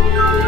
Bye.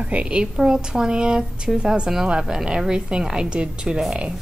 Okay, April 20th, 2011. Everything I did today.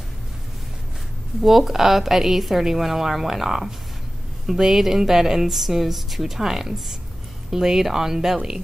Woke up at 8:30 when alarm went off. Laid in bed and snoozed two times. Laid on belly.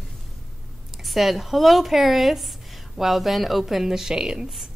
Said, "Hello Paris," while Ben opened the shades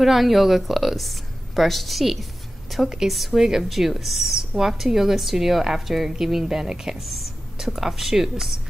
put on yoga clothes, brushed teeth, took a swig of juice, walked to yoga studio after giving Ben a kiss, took off shoes,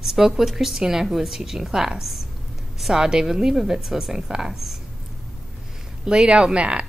spoke with Christina who was teaching class, saw David Lebovitz was in class, laid out mat,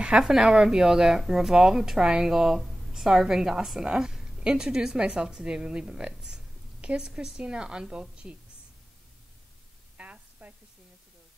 half an hour of yoga, revolve triangle, sarvangasana, introduced myself to David Lebovitz, kissed Christina on both cheeks, asked by Christina to go.